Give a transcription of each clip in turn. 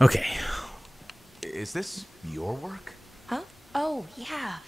Okay. Is this your work? Huh? Oh, yeah.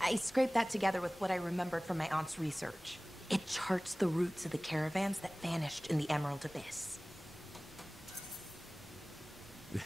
I scraped that together with what I remembered from my aunt's research. It charts the routes of the caravans that vanished in the Emerald Abyss.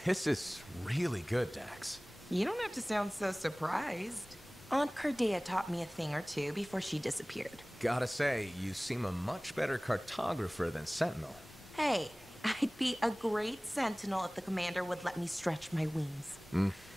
This is really good, Dax. You don't have to sound so surprised. Aunt Cordea taught me a thing or two before she disappeared. Gotta say, you seem a much better cartographer than Sentinel. Hey, I'd be a great sentinel if the commander would let me stretch my wings.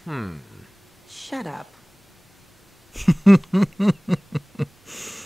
Hmm. Shut up.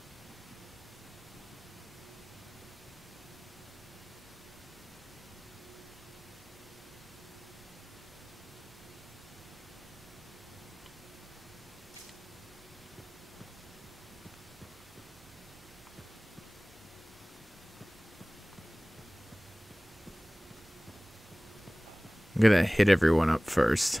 I'm gonna hit everyone up first.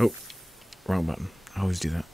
Oh, wrong button. I always do that.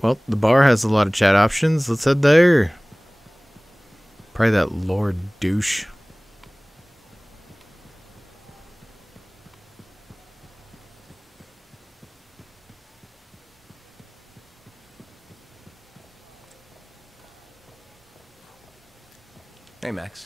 Well, the bar has a lot of chat options. Let's head there. Probably that Lord douche.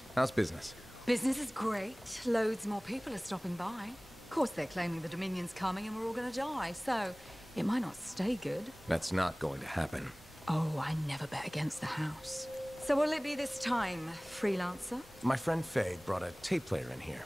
Hey, How's business? Business is great. Loads more people are stopping by. Of course, they're claiming the Dominion's coming and we're all gonna die, so it might not stay good. That's not going to happen. Oh, I never bet against the house. So what'll it be this time, freelancer? My friend Faye brought a tape player in here.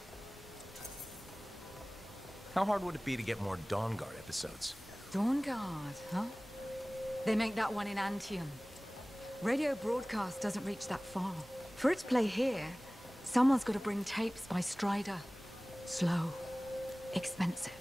How hard would it be to get more Dawn Guard episodes? Dawn Guard, huh? They make that one in Antium. Radio broadcast doesn't reach that far. For it to play here, someone's got to bring tapes by Strider. Slow. Expensive.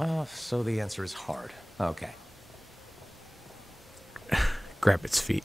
Oh, so the answer is hard. Okay. Grab its feet.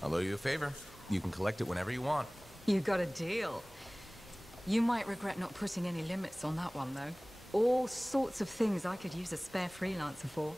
I'll owe you a favor. You can collect it whenever you want. You got a deal. You might regret not putting any limits on that one, though. All sorts of things I could use a spare freelancer for.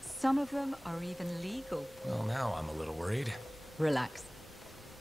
Some of them are even legal. Well, now I'm a little worried. Relax.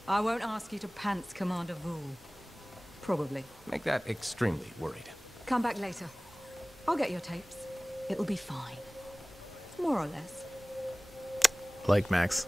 I won't ask you to pants Commander Vul. Probably. Make that extremely worried. Come back later. I'll get your tapes. It'll be fine. More or less. Like Max.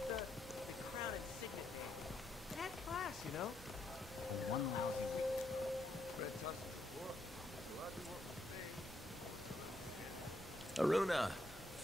Aruna,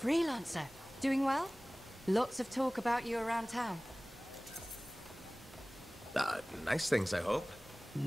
Freelancer. Doing well? Lots of talk about you around town. Uh, nice things, I hope.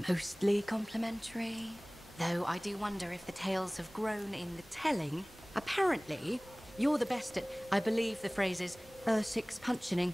Mostly complimentary. Though I do wonder if the tales have grown in the telling. Apparently, you're the best at, I believe the phrase is, Ursix punching.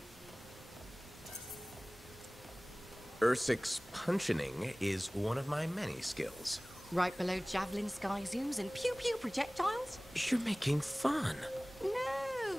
Ursix punching is one of my many skills. Right below javelin sky zooms and pew pew projectiles? You're making fun. No!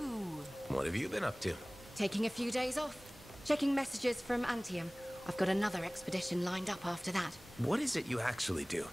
What have you been up to? Taking a few days off. Checking messages from Antium. I've got another expedition lined up after that. What is it you actually do?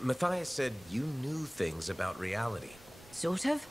Matthias said you knew things about reality. Sort of.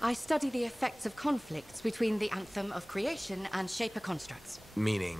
I study the effects of conflicts between the Anthem of Creation and Shaper constructs. Meaning,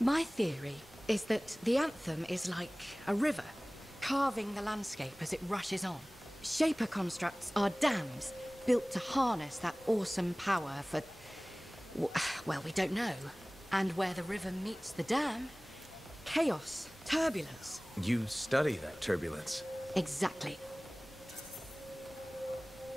My theory is that the Anthem is like a river, carving the landscape as it rushes on. Shaper constructs are dams built to harness that awesome power for. Well, we don't know. And where the river meets the dam, chaos, turbulence. you study that turbulence. Exactly.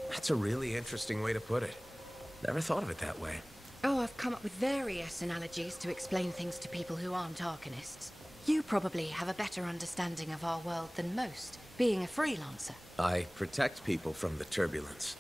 That's a really interesting way to put it. Never thought of it that way. Oh, I've come up with various analogies to explain things to people who aren't Arcanists. You probably have a better understanding of our world than most, being a freelancer. I protect people from the turbulence.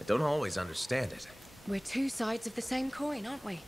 I don't always understand it. We're two sides of the same coin, aren't we?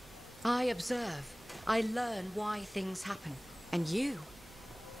I observe. I learn why things happen. And you.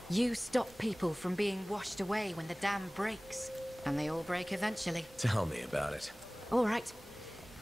You stop people from being washed away when the dam breaks. And they all break eventually. Tell me about it. All right.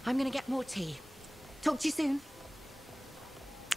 I'm gonna get more tea. Talk to you soon.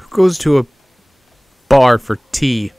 Who goes to a bar for tea?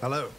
Hello.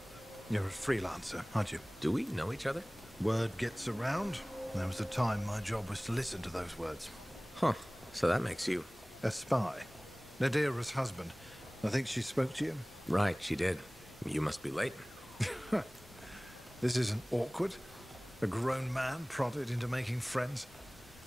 You're a freelancer, aren't you? Do we know each other? Word gets around. There was a time my job was to listen to those words. Huh. So that makes you... A spy. Nadira's husband. I think she spoke to you. Right, she did. You must be late. This isn't awkward. A grown man prodded into making friends.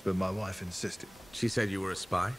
But my wife insisted. She said you were a spy?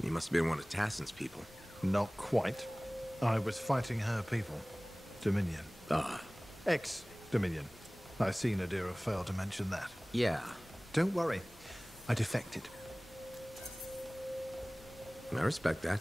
You must have been one of Tassin's people. Not quite. I was fighting her people. Dominion. Ah, Ex-Dominion. I see Nadira failed to mention that. yeah. Don't worry. I defected. I respect that.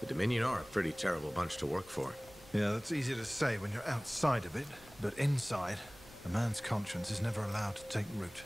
The Dominion are a pretty terrible bunch to work for. Yeah, that's easy to say when you're outside of it, but inside, a man's conscience is never allowed to take root.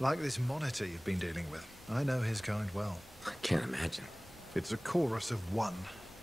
Like this monitor you've been dealing with. I know his kind well. I can't imagine. It's a chorus of one.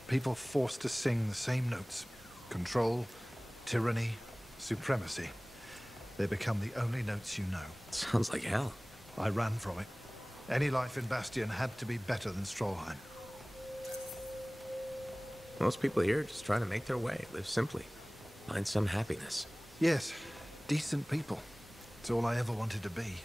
People forced to sing the same notes. Control, tyranny, supremacy. They become the only notes you know. Sounds like hell. I ran from it. Any life in Bastion had to be better than Strollheim. Most people here just try to make their way, live simply, find some happiness. Yes, decent people. It's all I ever wanted to be.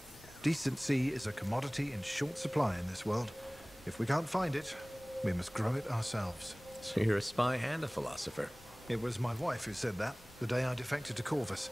Decency is a commodity in short supply in this world. If we can't find it, we must grow it ourselves. So you're a spy and a philosopher. It was my wife who said that, the day I defected to Corvus.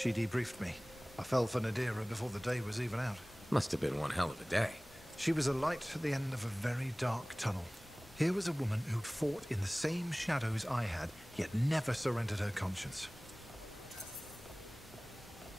She debriefed me. I fell for Nadira before the day was even out. Must have been one hell of a day. She was a light at the end of a very dark tunnel. Here was a woman who'd fought in the same shadows I had, yet never surrendered her conscience.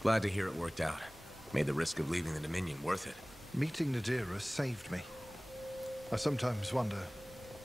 Glad to hear it worked out. Made the risk of leaving the Dominion worth it. Meeting Nadira saved me. I sometimes wonder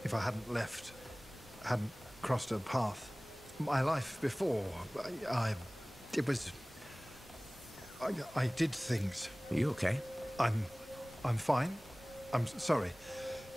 if I hadn't left, hadn't crossed her path. My life before, I, I it was, I, I did things. Are you okay? I'm, I'm fine. I'm sorry.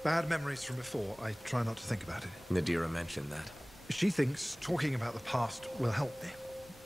Bad memories from before. I try not to think about it. Nadira mentioned that. She thinks talking about the past will help me.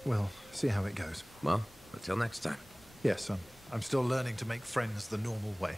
We'll see how it goes. Well, until next time. Yes, I'm, I'm still learning to make friends the normal way.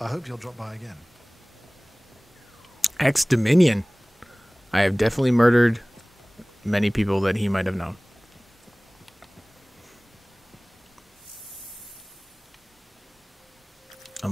I hope you'll drop by again. Ex Dominion. I have definitely murdered many people that he might have known.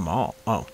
Amal. Oh.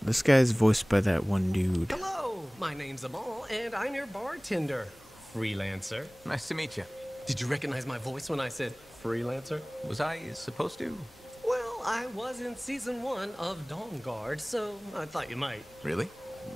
This guy's voiced by that one dude. Hello, my name's Amal, and I'm your bartender. Freelancer. Nice to meet you. Did you recognize my voice when I said freelancer? Was I supposed to? Well, I was in season one of Dawn Guard, so I thought you might. Really?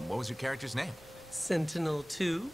What was your character's name? Sentinel 2.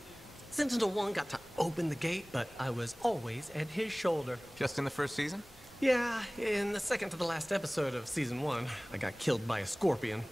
Sentinel 1 got to open the gate, but I was always at his shoulder. Just in the first season? Yeah, in the second to the last episode of season one, I got killed by a scorpion.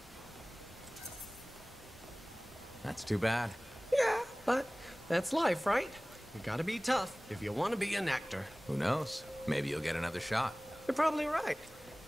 That's too bad. Yeah, but that's life, right? You gotta be tough if you want to be an actor. Who knows? Maybe you'll get another shot. You're probably right.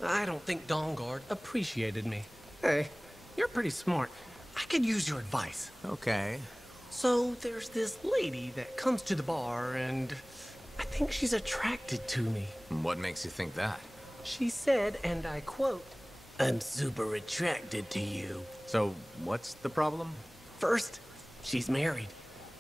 I don't think Dawn Guard appreciated me. Hey, you're pretty smart. I could use your advice. Okay. So there's this lady that comes to the bar, and I think she's attracted to me. What makes you think that? She said, and I quote, I'm super attracted to you. So, what's the problem? First, she's married.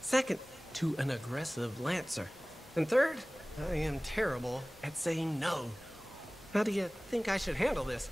Second, to an aggressive lancer. And third, I am terrible at saying no. How do you think I should handle this?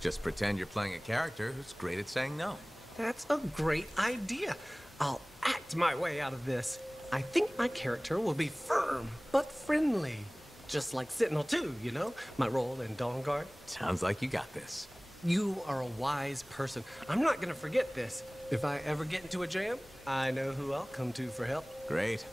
Just pretend you're playing a character who's great at saying no. That's a great idea. I'll act my way out of this. I think my character will be firm, but friendly. Just like Sentinel 2, you know? My role in Dawn Guard. Sounds like you got this. You are a wise person. I'm not gonna forget this. If I ever get into a jam, I know who I'll come to for help. Great.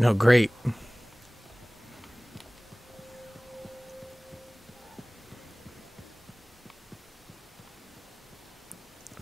No, great.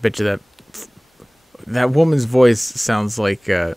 Bet you that that woman's voice sounds like, uh,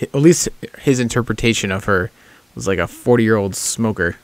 at least his interpretation of her was like a forty-year-old smoker.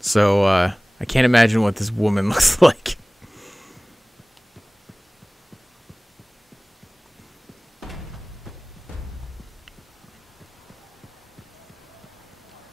So uh, I can't imagine what this woman looks like.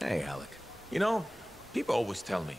Hey, Alec. You know, people always tell me,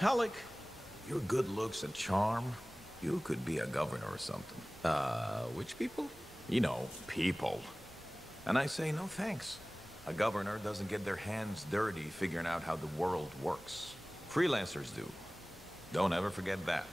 Alec, your good looks and charm, You could be a governor or something. Uh, which people? You know, people. And I say no thanks. A governor doesn't get their hands dirty figuring out how the world works. Freelancers do. Don't ever forget that.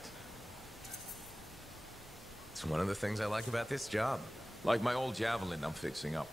It's one of the things I like about this job. Like my old javelin I'm fixing up.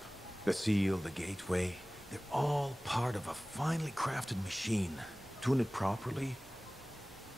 The seal, the gateway, they're all part of a finely crafted machine. Tune it properly,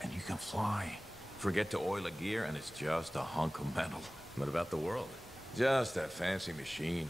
and you can fly. Forget to oil a gear, and it's just a hunk of metal. What about the world? Just a fancy machine.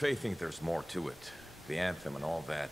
They think there's more to it. The anthem and all that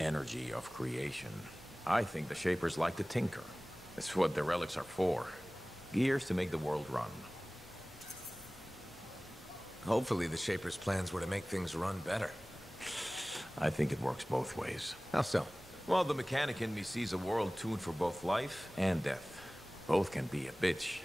energy of creation. I think the Shapers like to tinker. That's what the relics are for. Gears to make the world run. Hopefully the Shaper's plans were to make things run better. I think it works both ways. How so? Well, the mechanic in me sees a world tuned for both life and death. Both can be a bitch.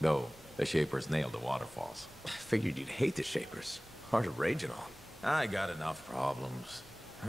Though, the Shapers nailed the waterfalls. I figured you'd hate the Shapers. Hard to rage and all. I got enough problems.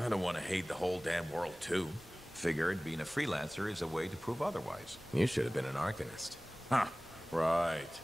I don't want to hate the whole damn world, too. Figured being a freelancer is a way to prove otherwise. You should have been an Arcanist. Huh. Right.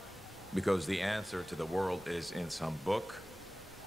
Because the answer to the world is in some book?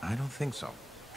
I don't think so.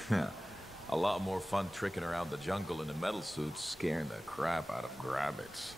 a lot more fun tricking around the jungle in a metal suit scaring the crap out of grabbits.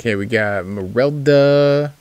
Okay, we got Merelda,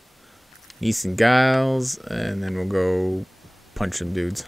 Neeson Giles, and then we'll go punch some dudes.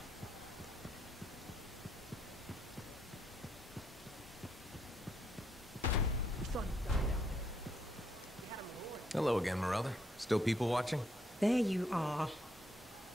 Hello again, Merelda. Still people watching? There you are.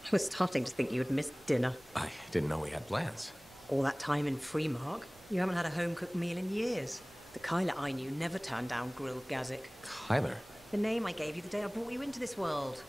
I was starting to think you had missed dinner. I didn't know we had plans. All that time in Freemark, you haven't had a home-cooked meal in years. The Kyla I knew never turned down grilled gazik. Kyler? The name I gave you the day I brought you into this world.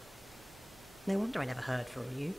No wonder I never heard from you.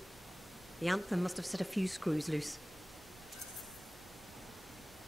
The anthem must have set a few screws loose.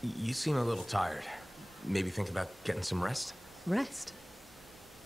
You seem a little tired. Maybe think about getting some rest? Rest.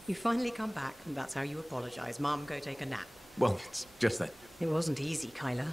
You finally come back, and that's how you apologize. Mom, go take a nap. Well, it's just that. It wasn't easy, Kyla.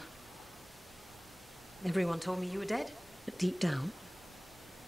Everyone told me you were dead, but deep down,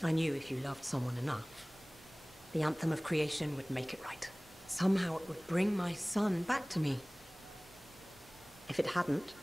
I knew if you loved someone enough, the anthem of creation would make it right. Somehow it would bring my son back to me. If it hadn't,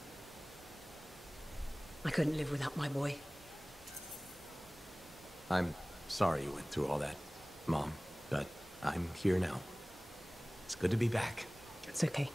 I couldn't live without my boy. I'm sorry you went through all that, Mom, but I'm here now. It's good to be back. It's okay.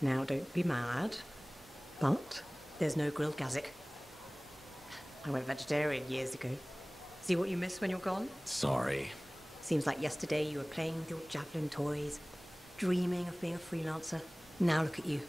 Now, don't be mad, but there's no grilled gazik. I went vegetarian years ago. See what you miss when you're gone? Sorry. Seems like yesterday you were playing with your javelin toys, dreaming of being a freelancer. Now look at you.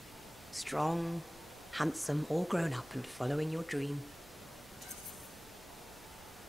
Strong, handsome, all grown up and following your dream.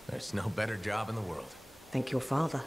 There's no better job in the world. Thank your father.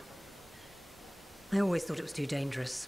I always thought it was too dangerous.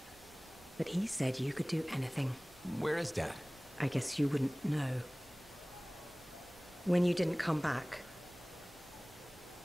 But he said you could do anything. Where is Dad? I guess you wouldn't know. When you didn't come back,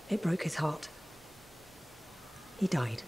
it broke his heart. He died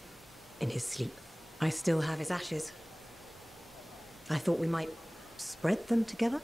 in his sleep. I still have his ashes. I thought we might spread them together.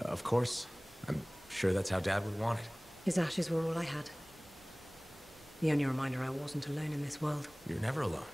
Uh, of course. I'm sure that's how Dad would want it. His ashes were all I had. The only reminder I wasn't alone in this world. You're never alone.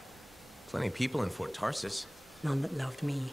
Plenty of people in Fort Tarsis. None that loved me.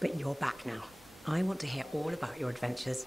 But you're back now. I want to hear all about your adventures.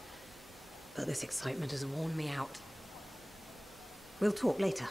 But this excitement has worn me out. We'll talk later.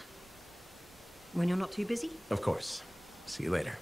When you're not too busy? Of course. See you later.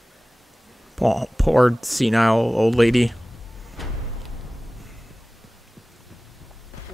Poor, poor senile old lady.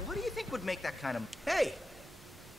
What do you think would make that kind of... Hey!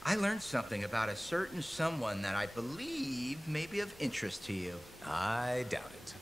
I learned something about a certain someone that I believe may be of interest to you. I doubt it.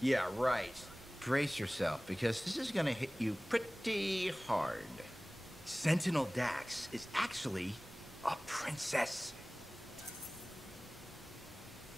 Yeah, right. Brace yourself, because this is gonna hit you pretty hard. Sentinel Dax is actually a princess.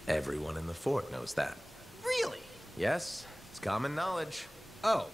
Everyone in the fort knows that. Really? Yes, it's common knowledge. Oh,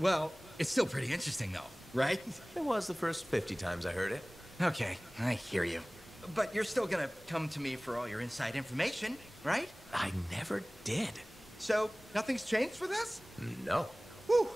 well, it's still pretty interesting, though, right? It was the first 50 times I heard it. Okay, I hear you. But you're still gonna come to me for all your inside information, right? I never did. So, nothing's changed for this? No. Whew.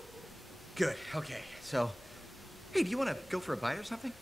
Good, okay. So, Hey, do you want to go for a bite or something?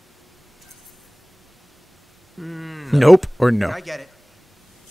Hmm. Nope or no. I get it.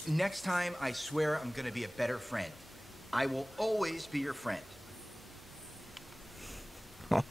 Next time, I swear I'm gonna be a better friend. I will always be your friend.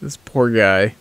This poor guy.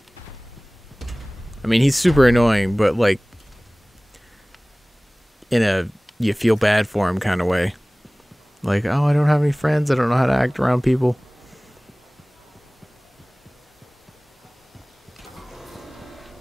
I mean, he's super annoying, but like in a you feel bad for him kind of way. Like, oh, I don't have any friends. I don't know how to act around people.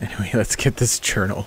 Anyway, let's get this journal.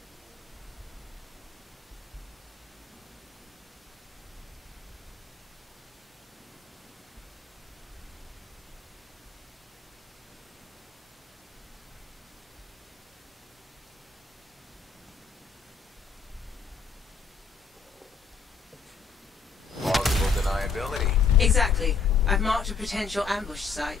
Exactly. I've marked a potential ambush site.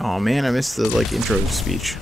Oh man, I missed the like intro speech.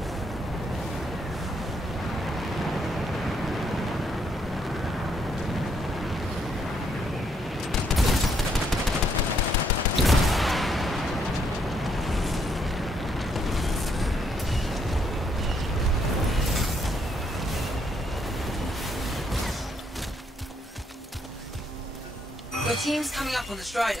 Your team's coming up on the Strider.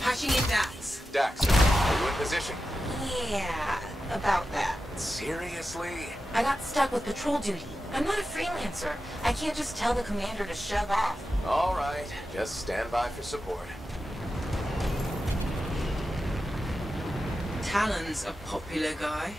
Patching in Dax. Dax, are you in position? Yeah, about that. Seriously? I got stuck with patrol duty. I'm not a freelancer. I can't just tell the commander to shove off. All right, just stand by for support. Talon's a popular guy.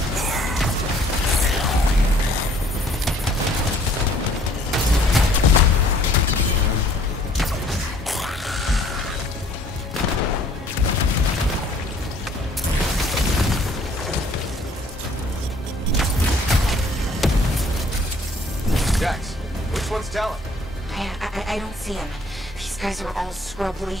League.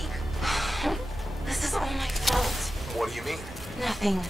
This is all my fault. What do you mean? Nothing.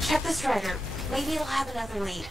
Check this strider. Maybe it'll have another lead.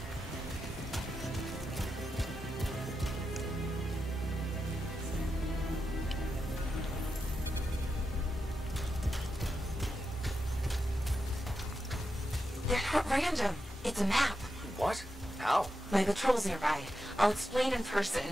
They're not random. It's a map. What? How? My patrol's nearby. I'll explain in person.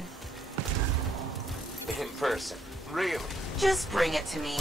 In person. Just bring it to me.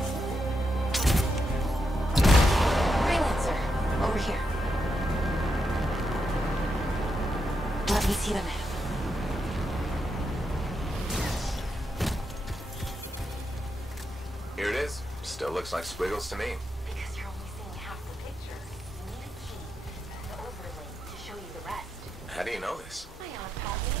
Here it is. Still looks like squiggles to me. Because you're only seeing half the picture. You need a key and an overlay to show you the rest. How do you know this? My aunt taught me.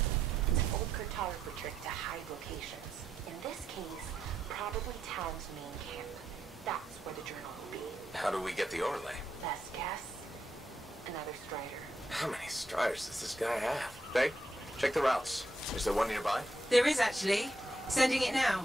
It's an old cartography trick to hide locations. In this case, probably town's main camp. That's where the journal will be. How do we get the overlay? Best guess, another strider. How many striders does this guy have? Babe, check the routes. Is there one nearby? There is actually. Sending it now.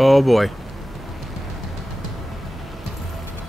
Oh boy.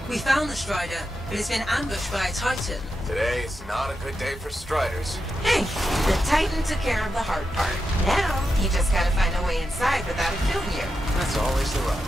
We found the Strider, but it's been ambushed by a Titan. Today is not a good day for striders. Hey, the Titan took care of the hard part. Now, you just gotta find a way inside without it killing you. That's always the rub.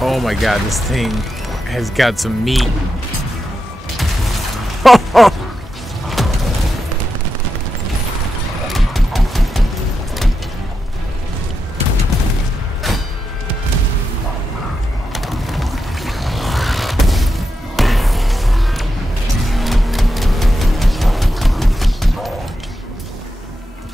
Oh my god, this thing has got some meat.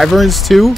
Wyverns too?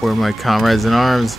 Where are my comrades in arms?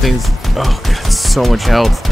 Thing's oh god, so much health.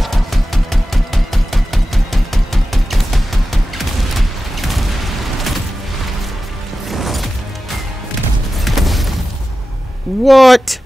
What?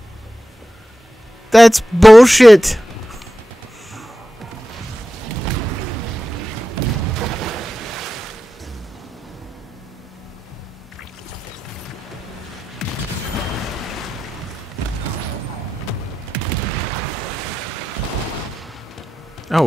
That's bullshit.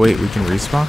wait, we can respawn?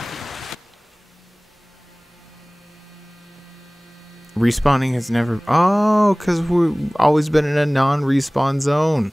Respawning has never... Oh, because we've always been in a non-respawn zone.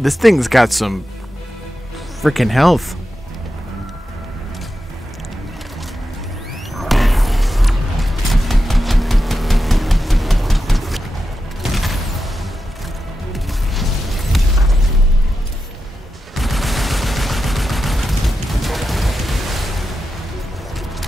This thing's got some freaking health.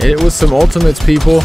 It was some ultimates, people.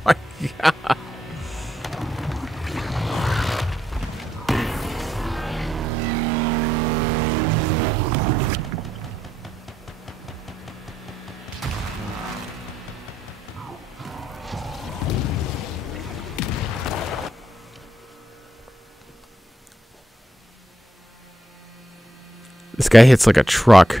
This guy hits like a truck.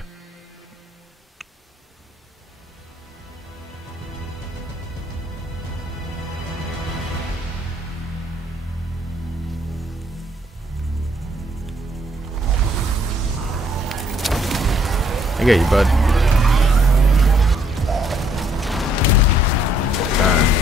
I get you, bud.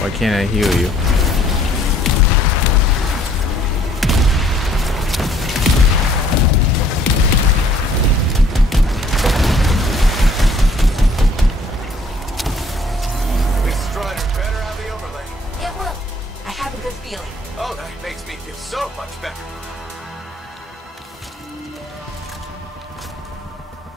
Why can't I heal you?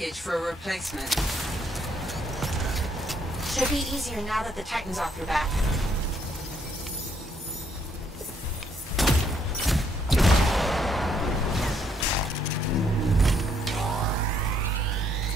Wreckage for a replacement. Should be easier now that the Titan's off your back.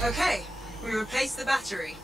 Okay, we replaced the battery.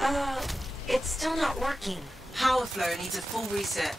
Uh, it's still not working. Power flow needs a full reset.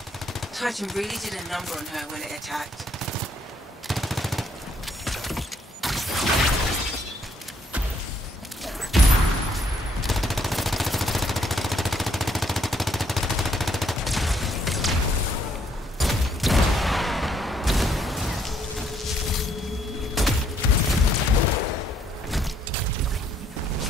Titan really did a number on her when it attacked.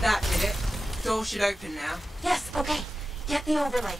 That did it. Door should open now. Yes, okay. Get the overlay.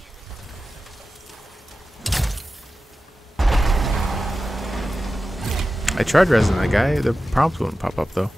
I tried resing that guy. The prompts wouldn't pop up though.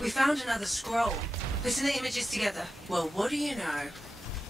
We found another scroll. Putting the images together. Well, what do you know?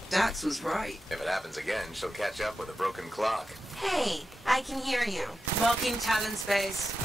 Dax was right. If it happens again, she'll catch up with a broken clock. Hey, I can hear you. Marking Talon's base.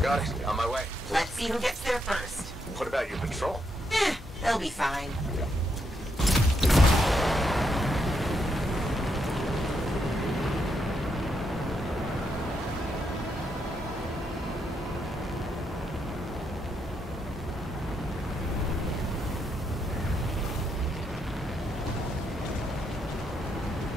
Got it. On my way. Let's see who gets there first. What about your patrol? Eh, they'll be fine.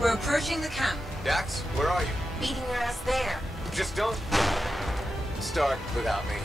We're approaching the camp. Dax, where are you? Beating your ass there. Just don't start without me.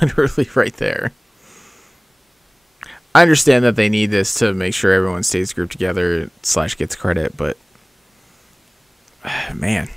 Literally right there. I understand that they need this to make sure everyone stays grouped together slash gets credit, but Man,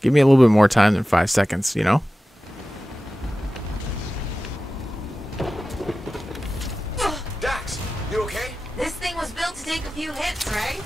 give me a little bit more time than five seconds, you know? Dax, you okay? This thing was built to take a few hits, right?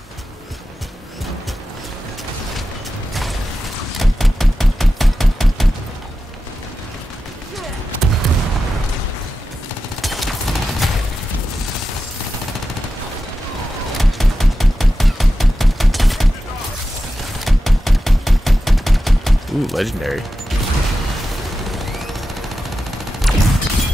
Ooh, legendary.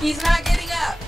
He's not getting up.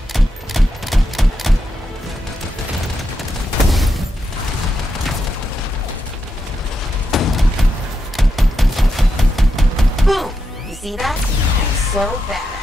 Boom! You see that? I'm so badass.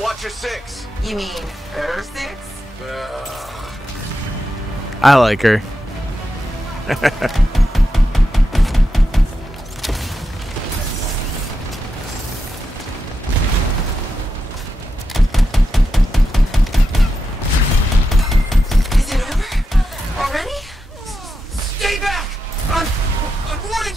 Watch your six. You mean her six? Uh, I like her.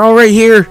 We're all right here.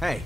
Hey,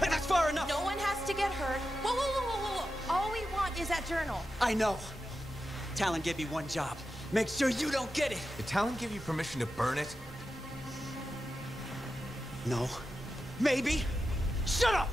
That's far enough. No one has to get hurt. Whoa, whoa, whoa, whoa, whoa, whoa. All we want is that journal. I know. Talon gave me one job. Make sure you don't get it. did Talon give you permission to burn it? No. Maybe. Shut up!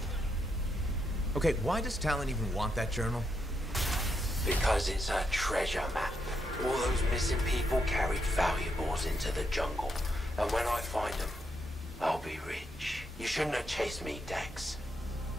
Okay, why does Talon even want that journal? Because it's a treasure map. All those missing people carried valuables into the jungle. And when I find them, I'll be rich. You shouldn't have chased me, Dex.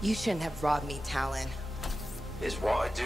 You shouldn't have robbed me, Talon. It's what I do.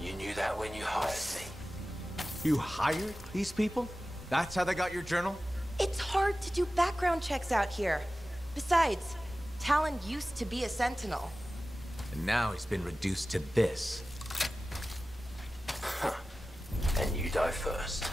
You knew that when you hired me. You hired these people? That's how they got your journal? It's hard to do background checks out here. Besides, Talon used to be a sentinel. And now he's been reduced to this. And you die first.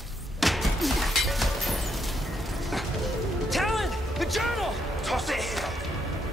Talon! The journal! Toss it here!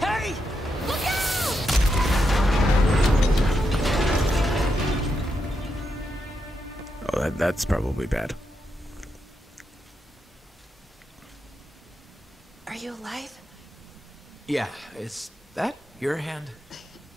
Hey! Look out! Oh, that, that's probably bad. Are you alive? Yeah, is that your hand?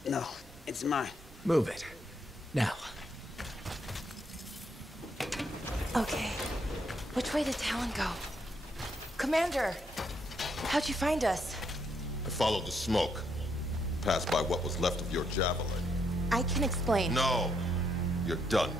No, it's mine. Move it. Now. Okay. Which way did Talon go? Commander, how'd you find us? I followed the smoke. Passed by what was left of your javelin. I can explain. No! You're done.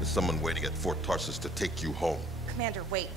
There's someone waiting at Fort Tarsis to take you home. Commander, wait.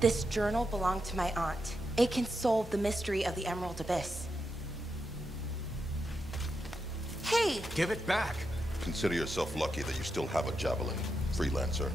This journal belonged to my aunt. It can solve the mystery of the Emerald Abyss. Hey! Give it back. Consider yourself lucky that you still have a javelin, freelancer.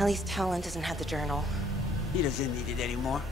At least Talon doesn't have the journal. He doesn't need it anymore.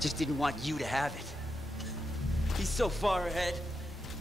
Just didn't want you to have it. He's so far ahead.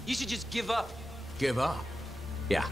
You should just give up. Give up? Yeah,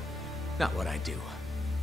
not what I do.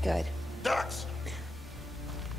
Good. Dax!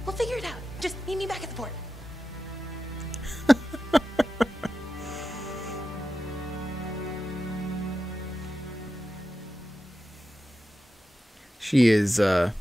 We'll figure it out. Just meet me back at the port. She is uh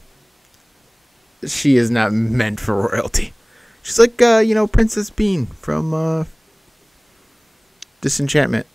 she is not meant for royalty. She's like uh, you know, Princess Bean from uh Disenchantment.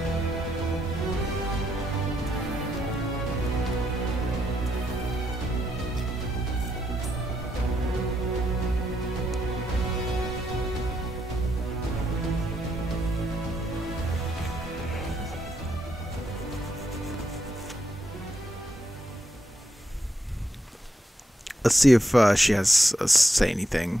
Let's see if uh, she has uh, say anything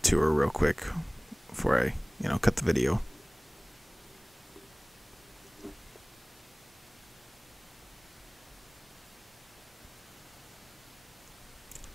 to her real quick before I, you know, cut the video.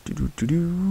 Do do do do.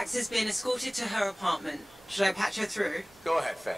Dax has been escorted to her apartment. Should I patch her through? Go ahead, Faye.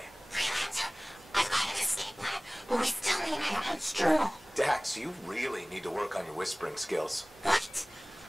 I've got an escape plan, but we still need my aunt's journal. Dax, you really need to work on your whispering skills. What?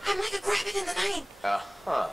I'm like a rabbit in the night. Uh-huh.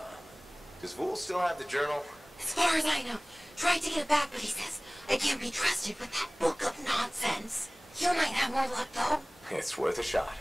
Does Vool still have the journal? As far as I know, tried to get it back, but he says I can't be trusted with that book of nonsense. You might have more luck, though. It's worth a shot.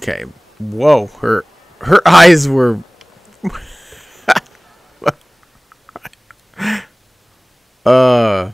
Okay. Whoa, her her eyes were uh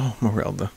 Oh, Morelda.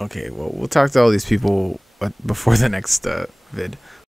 Okay, well, we'll talk to all these people uh, before the next uh, vid.